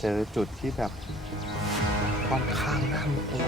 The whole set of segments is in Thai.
เจอจุดที่แบบค่อนข้างน่ากลัว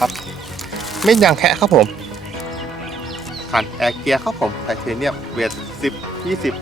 ครับเม่นยางแคะครับผมขันแอร์เกียร์ครับผมไทเทเนียมเวทสิบยี่สิบ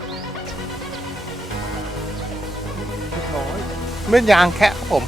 เม่นยางแคะครับผม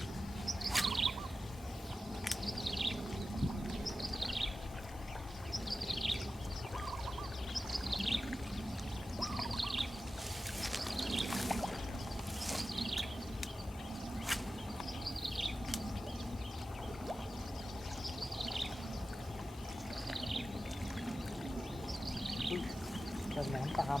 ตาม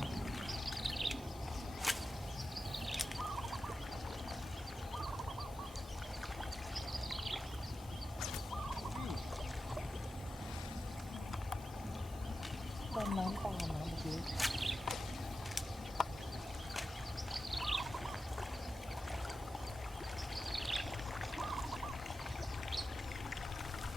ต้นน้ำตามนะเมื่อกี้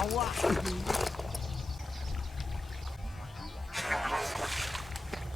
เอาอะ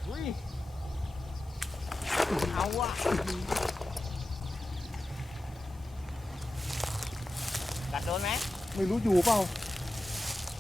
อุ้ยเอาอะกัดโดนไหมไม่รู้อยู่เปล่า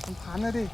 มันพันนะดิ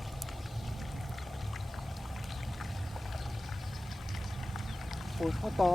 โอ้ยข้อต่อ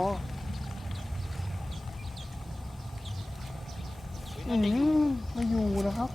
อื้มไม่อยู่นะครับ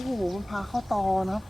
อ้โหมันพาเข้าตอนะครับ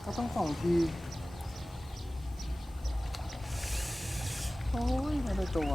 เขาต้องสองที โอ้ยไม่ได้ตัว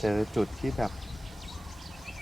เจอจุดที่แบบ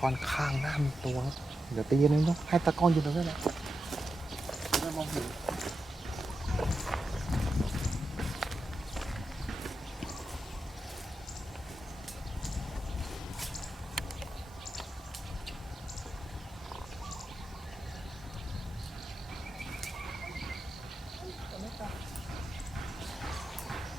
ค่อนข้างน่ามีตัวครับเดี๋ยวตีนึงเนาะให้ตะกร้อนอยู่ตรงนั้นแหละจะได้มองเห็น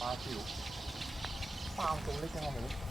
ปลาผิวปลาตัวเล็กยังไงไม่รู้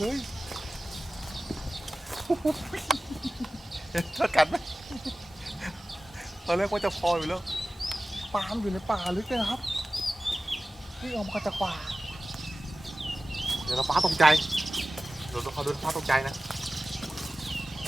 เลยเห็นเท่ากันไหมตอนแรกว่าจะพออยู่แล้วปามอยู่ในป่าลึกเลยนะครับนี่ออกมาจากป่าเดี๋ยวเราฟ้าตกใจเดี๋ยวเขาโดนฟ้าตกใจนะ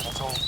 เราโชว์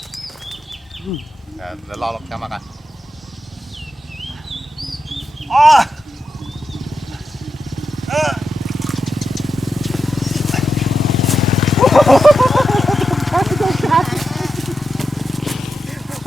เดี๋ยวรอเราจะมากันอ๋อ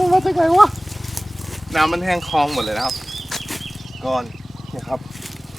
อมาจาก ไหนวะน้ำมันแห้งคลองหมดเลยนะครับก้อนเนี่ยครับ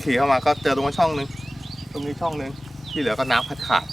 ขี่เข้ามาก็เจอตรงนี้ช่องหนึง ตรงนี้ช่องหนึง ที่เหลือก็น้ำขาดขาด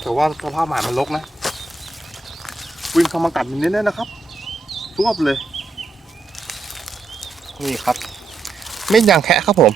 แต่ว่าสภาพหมามันรกนะ วิ่งเข้ามากัดมันนิดๆนะครับรวบเลย นี่ครับเม็ดยางแคะครับผม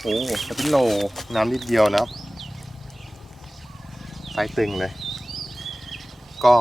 โอ้สปิโลน้ำนิดเดียวนะครับไซส์ตึงเลย ก็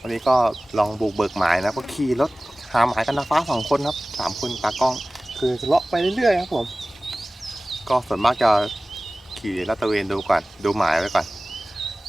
วันนี้ก็ลองบุกเบิกหมายนะก็ขี่รถหาหมายกันนะฟ้าสองคนครับสามคนตากล้อง คือจะเลาะไปเรื่อยๆครับผม ก็ส่วนมากจะขี่ลาดตระเวนดูก่อนดูหมายไว้ก่อน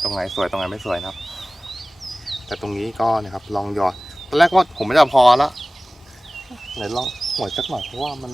ตรงไหนสวยตรงไหนไม่สวยนะครับ แต่ตรงนี้ก็นะครับลองหยอดตอนแรกว่าผมไม่จะพอแล้วไหนลองหวยสักหน่อยเพราะว่ามัน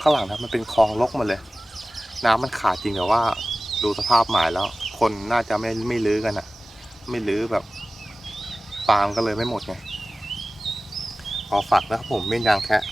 ข้างหลังนะมันเป็นคลองลกมาเลย น้ำมันขาดจริงแต่ว่า ดูสภาพหมายแล้ว คนน่าจะไม่ไม่ลื้อกันอะไม่ลื้อแบบ ปาล์มก็เลยไม่หมดไงขอฝากนะครับผมเม่นยางแคะ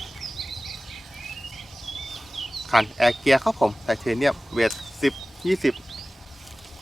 คันแอร์เกียร์ครับผมไทเทเนียมเวทสิบยี่สิบ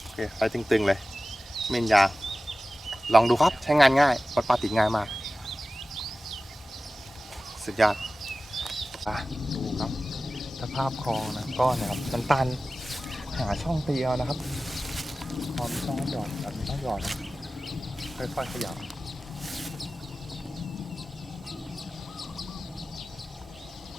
โอเคไปตึงๆเลย เมนยาง ลองดูครับใช้งานง่ายวัดปาติดง่ายมาก สุดยอดอะดูครับสภาพคลองนะก็เนนะครับมันตันหาช่องตีเอานะครับพอมีช่องห้หยอดแบบนี้ต้องหยอดนะค่อยๆขยับ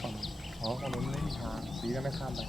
ฝั่ อ๋อฝั่งนู้นไม่มีทางดีนะไม่ข้ามไป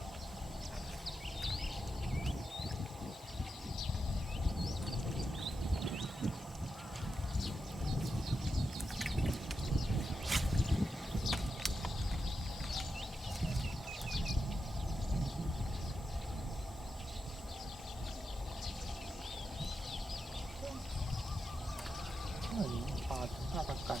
เหมือนปลาหน้าปลากัด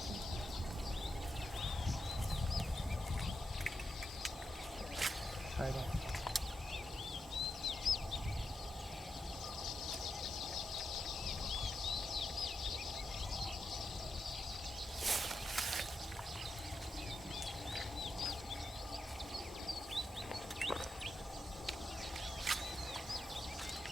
ใช่ป่ะ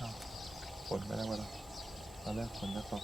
อ้าวฝน ไปแล้ววะเนอะตอนแรกฝนจะตก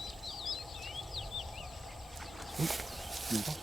อยู่ปะ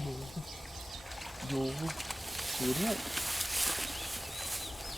อยู่อยู่อยู่ด้วย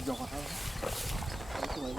หยอดเอาสวย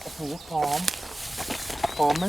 โอ้โหหอมหอมไหม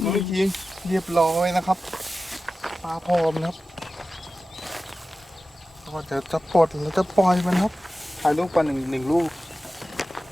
เมื่อกี้เรียบร้อยนะครับปลาพร้อมนะครับก็เดี๋ยวจะปลดแล้วจะปล่อยมันครับ ถ่ายรูปกันหนึ่งหนึ่งรูป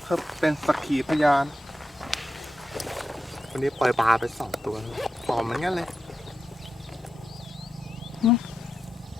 เพื่อเป็นสักขีพยาน วันนี้ปล่อยปลาไปสองตัวปลอมเหมือนกันเลย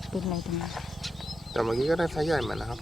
เป็นอะไรตรงนี้นแต่เมื่อกี้ก็ได้ไซส์ใหญ่เหมือนนะครับ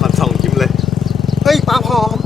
ขอส่องยิ้มเลย เฮ้ยปลาพร้อมอะ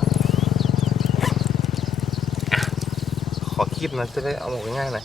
ขอคีบนะจะได้เอาหมกง่ายๆหน่อย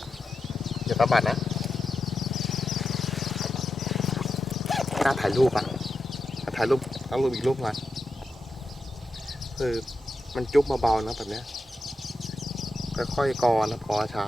เดี๋ยวกระบาดนะกล้าถ่ายรูปอะกล้าถ่ายรูปเอารูปอีกรูปมาคือมันจุ๊บเบาๆนะแบบเนี้ยค่อยๆกอนะกอช้า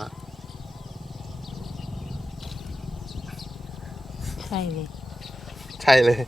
ใช่เลย ใช่เลย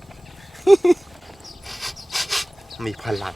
มีพลัง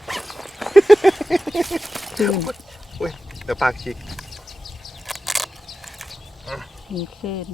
ขึ้นเดี๋ยวปากฉีก มีคลื่น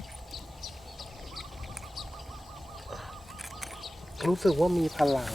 รู้สึกว่ามีพลัง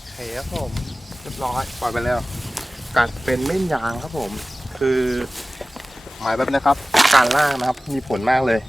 โอเคครับผมเรียบร้อย ปล่อยไปแล้ว กัดเป็นเม่นยางครับผม คือ มายแบบนะครับ การล่านะครับมีผลมากเลย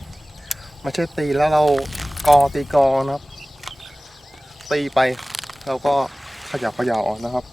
ไม่ใช่ตีแล้วเรากอตีกอนะครับ ตีไปเราก็ขยับขยับนะครับ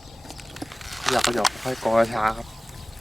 ขยับขยับค่อยกอช้าครับ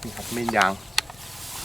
นี่ครับเม่นยาง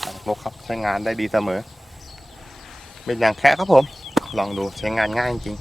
หางนกครับใช้งานได้ดีเสมอเม่นยางแค่ครับผม ลองดูใช้งานง่ายจริง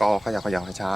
กอขยับขยับช้า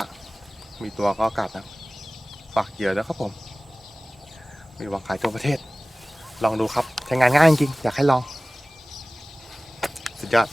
มีตัวก็กัดนะฝากเหยื่อด้วยครับผม มีวางขายทั่วประเทศ ลองดูครับใช้งานง่ายจริงอยากให้ลอง สุดยอด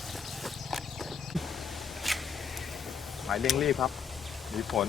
หมายเร่งรีบครับ มีผล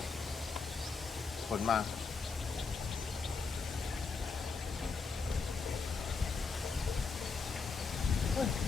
ผลมา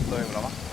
เลยหมดแล้ววะ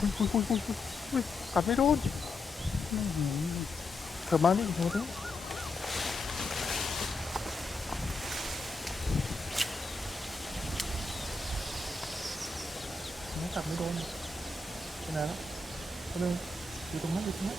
อุ้ยอุ้ยอุ้ยอุ้ยอุ้ยอุ้ยกัดไม่โดนไม่เห็นเถอะมานี่เถอะดิไม่กัดไม่โดนไปไหนแล้วไปเลยอยู่ตรงนั้นอยู่ตรงนั้น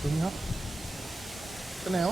ดูนี่ครับไปไหนว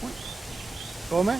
อุ้ยโดนไหม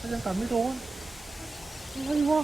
ก็ยังกัดไม่โดนอะไรวะ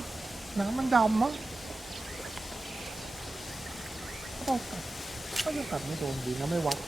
น้ำมันดำมั้งก็ต้องกัดก็ยังกัดไม่โดนดีนะไม่วัด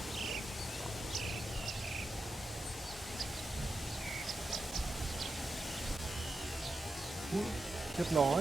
เรียบร้อย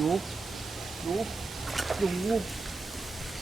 ยุบยุบยุบ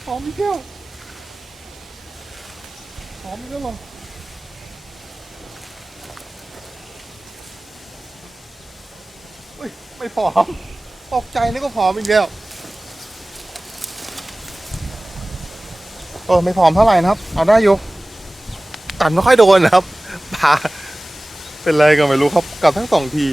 หอมอีกแล้วหอมอีกแล้วเหรอ เฮ้ย ไม่ผอมตกใจนึกว่าผอมอีกแล้วเออไม่ผอมเท่าไหร่นะครับ เอาได้อยู่ตันไม่ค่อยโดนนะครับปลาเป็นไรก็ไม่รู้ครับกับทั้งสองที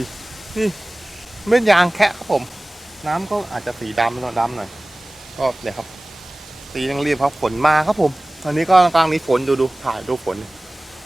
นี่เม่นยางแคะครับผม น้ำก็อาจจะสีดำหน่อยดำหน่อยก็เนี่ยครับตียังรีบครับฝนมาครับผมตอนนี้ก็กลางนี้ฝนดูดูถ่ายดูฝน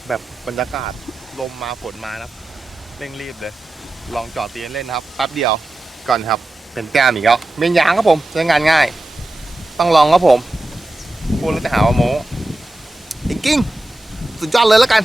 แบบบรรยากาศลมมาฝนมานะครับเร่งรีบเลย ลองจอดตีเล่นนะครับแป๊บเดียวก่อนครับ เป็นแก้มอีกแล้วเป็นยางครับผมใช้งานง่าย ต้องลองครับผมพูดแล้วจะหาว่าโม้จริงสุดยอดเลยแล้วกัน